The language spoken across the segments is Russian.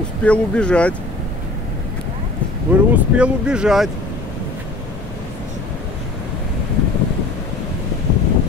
Успел убежать. Говорю, успел убежать.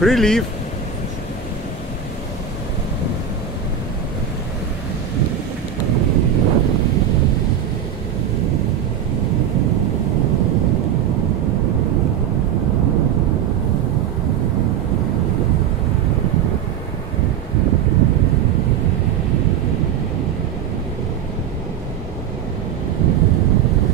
Прилив.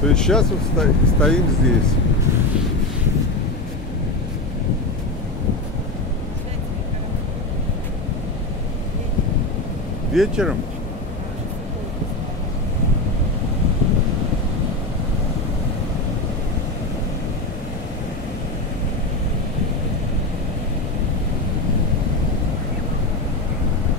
То есть сейчас вот сто- стоим здесь. Вечером?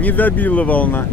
Не добила волна.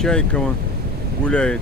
Чайка вон гуляет.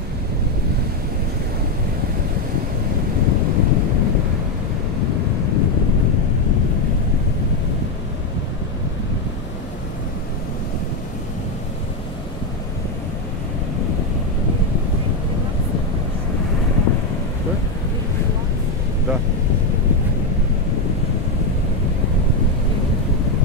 Да?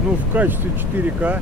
Ну, в качестве 4К.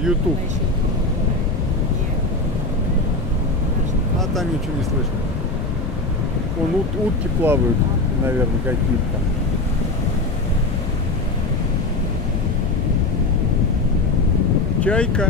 YouTube. А там ничего не слышно. Вон ут- утки плавают, наверное, какие-то. Чайка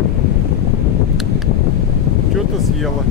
что-то съела.